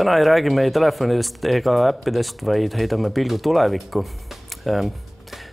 täna ei räägi me ei telefonidest ega äppidest, vaid heidame pilgu tulevikku. Ähm,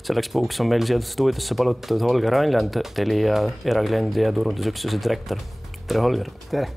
selleks puhuks on meil siia stuudiosse palutud Holger Anjand, Telia erakliendi ja turundusüksuse direktor. tere, Holger. tere.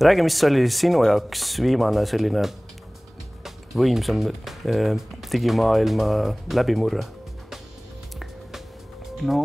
räägi, mis oli sinu jaoks viimane selline võimsam äh, digimaailma läbimurre? no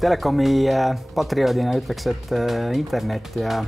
telekomi äh, patrioodina ütleks, et äh, internet ja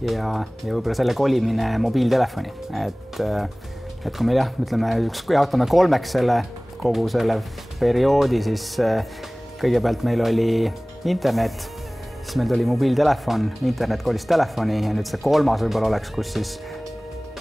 ja, ja võib-olla selle kolimine mobiiltelefoni, et et kui meil jah, ütleme üks, jaotame kolmeks selle kogu selle perioodi, siis kõigepealt meil oli internet, siis meil tuli mobiiltelefon, internet kolis telefoni ja nüüd see kolmas võib-olla oleks, kus siis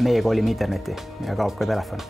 meie kolime internetti ja kaob ka telefon.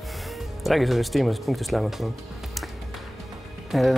räägi sellest viimasest punktist lähemalt palun.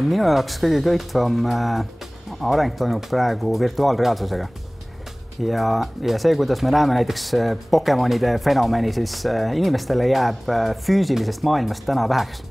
minu jaoks kõige köitvam areng toimub praegu virtuaalreaalsusega ja, ja see, kuidas me näeme näiteks äh, Pokemonide fenomeni, siis äh, inimestele jääb äh, füüsilisest maailmast täna väheks.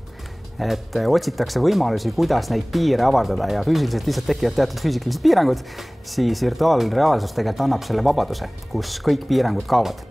et otsitakse võimalusi, kuidas neid piire avardada ja füüsiliselt lihtsalt tekivad teatud füüsikalised piirangud, siis virtuaalreaalsus tegelikult annab selle vabaduse, kus kõik piirangud kaovad.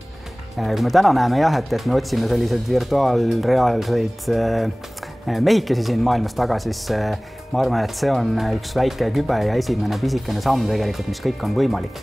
kui me täna näeme jah, et, et me otsime selliseid virtuaalreaalseid mehikesi siin maailmas taga, siis ma arvan, et see on üks väike kübe ja esimene pisikene samm tegelikult, mis kõik on võimalik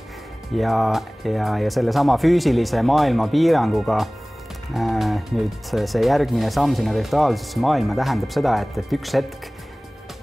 ja, ja, ja sellesama füüsilise maailma piiranguga äh, nüüd see järgmine samm sinna virtuaalsesse maailma tähendab seda, et, et üks hetk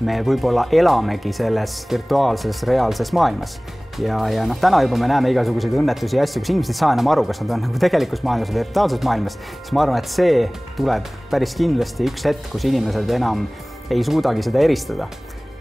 me võib-olla elamegi selles virtuaalses reaalses maailmas ja, ja noh, täna juba me näeme igasuguseid õnnetusi ja asju, kus inimesed ei saa enam aru, kas nad on nagu tegelikus maailmas või virtuaalses maailmas, siis ma arvan, et see tuleb päris kindlasti üks hetk, kus inimesed enam ei suudagi seda eristada.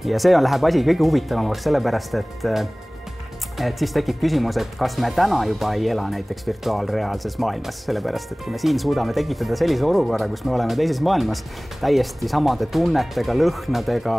ja see on, läheb asi kõige huvitavamaks, sellepärast et et siis tekib küsimus, et kas me täna juba ei ela näiteks virtuaalreaalses maailmas, sellepärast et kui me siin suudame tekitada sellise olukorra, kus me oleme teises maailmas täiesti samade tunnetega, lõhnadega,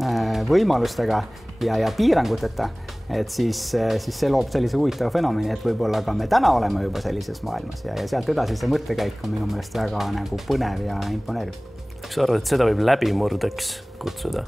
äh, võimalustega ja, ja piiranguteta, et siis, äh, siis see loob sellise huvitava fenomeni, et võib-olla ka me täna oleme juba sellises maailmas ja, ja sealt edasi see mõttekäik on minu meelest väga nagu põnev ja imponeeriv. kas sa arvad, et seda võib läbimurdeks kutsuda?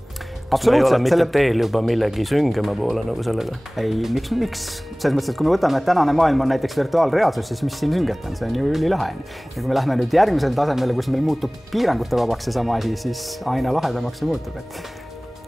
Absoluutselt. mitte selle... teel juba millegi süngema poole nagu sellega. ei, miks, miks selles mõttes, et kui me võtame, et tänane maailm on näiteks virtuaalreaalsus, siis mis siin süngeta on, see on ju ülilahe onju. ja kui me lähme nüüd järgmisele tasemele, kus meil muutub piirangute vabaks seesama asi, siis aina lahedamaks see muutub, et.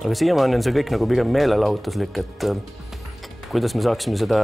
aga siiamaani on see kõik nagu pigem meelelahutuslik, et äh, kuidas me saaksime seda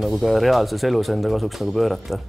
nagu ka reaalses elus enda kasuks nagu pöörata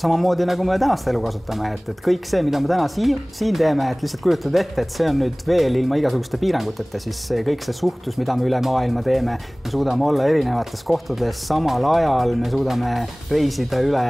samamoodi nagu me tänast elu kasutame, et, et kõik see, mida me täna siin, siin teeme, et lihtsalt kujutada ette, et see on nüüd veel ilma igasuguste piiranguteta, siis kõik see suhtlus, mida me üle maailma teeme, me suudame olla erinevates kohtades samal ajal, me suudame reisida üle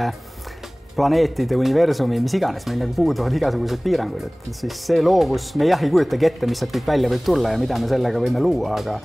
planeetide, universumi, mis iganes, meil nagu puuduvad igasugused piirangud, et siis see loovus, me jah, ei kujutagi ette, mis sealt kõik välja võib tulla ja mida me sellega võime luua, aga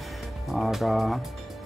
aga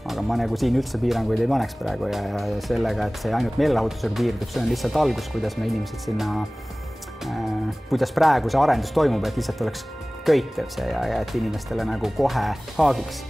aga ma nagu siin üldse piiranguid ei paneks praegu ja, ja, sellega, et see ainult meelelahutusega piirdub, see on lihtsalt algus, kuidas me inimesed sinna äh,, kuidas praegu see arendus toimub, et lihtsalt oleks köitev see ja, ja et inimestele nagu kohe haagiks.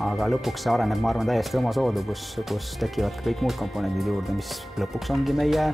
aga lõpuks see areneb, ma arvan, täiesti omasoodu, kus, kus tekivad ka kõik muud komponendid juurde, mis lõpuks ongi meie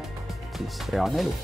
siis reaalne elu.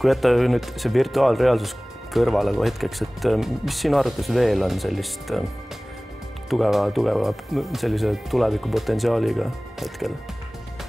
kui jätta nüüd see virtuaalreaalsus kõrvale hetkeks, et äh, mis sinu arvates veel on sellist äh, tugeva, tugeva sellise tulevikupotentsiaaliga hetkel?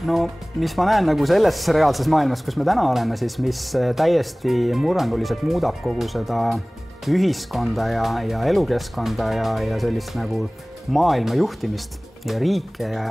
no mis ma näen nagu selles reaalses maailmas, kus me täna oleme, siis mis äh, täiesti murranguliselt muudab kogu seda ühiskonda ja, ja elukeskkonda ja, ja sellist nagu maailma juhtimist ja riike ja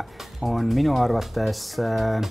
on minu arvates äh,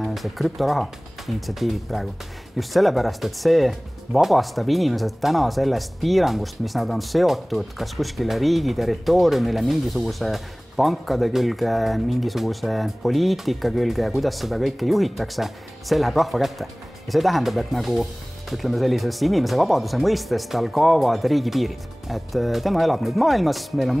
see krüptoraha initsiatiivid praegu. just sellepärast, et see vabastab inimesed täna sellest piirangust, mis nad on seotud kas kuskile riigi territooriumile mingisuguse pankade külge, mingisuguse poliitika külge ja kuidas seda kõike juhitakse, see läheb rahva kätte. ja see tähendab, et nagu ütleme, sellises inimese vabaduse mõistes tal kaovad riigipiirid, et äh, tema elab nüüd maailmas, meil on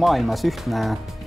maailmas ühtne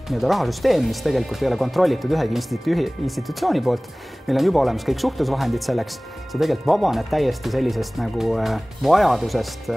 nii-öelda rahasüsteem, mis tegelikult ei ole kontrollitud ühegi institu-, institutsiooni poolt. meil on juba olemas kõik suhtlusvahendid selleks, see tegelikult vabaneb täiesti sellisest nagu äh, vajadusest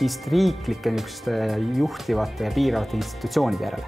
vist äh, riiklike niisuguste juhtivate ja piiravate institutsioonide järele.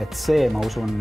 et see, ma usun,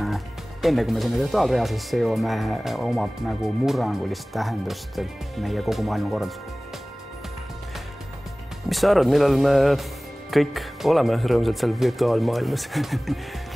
enne kui me sinna virtuaalreaalsusesse jõuame, omab nagu murrangulist tähendust meie kogu maailmakorraldusele mis sa arvad, millal me kõik oleme rõõmsalt seal virtuaalmaailmas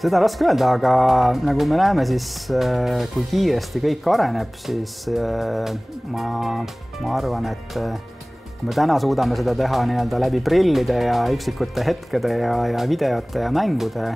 seda raske öelda, aga nagu me näeme, siis äh, kui kiiresti kõik areneb, siis äh, ma, ma arvan, et äh, kui me täna suudame seda teha nii-öelda läbi prillide ja üksikute hetkede ja, ja videote ja mängude,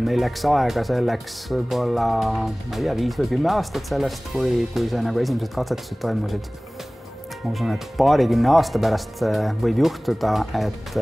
meil läks aega selleks võib-olla, ma ei tea, viis või kümme aastat sellest, kui, kui see nagu esimesed katsetused toimusid. ma usun, et paarikümne aasta pärast võib juhtuda, et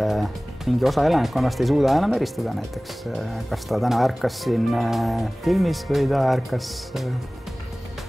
mingi osa elanikkonnast ei suuda enam eristada näiteks, kas ta täna ärkas siin äh, filmis või ta ärkas äh,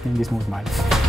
mingis muus maailmas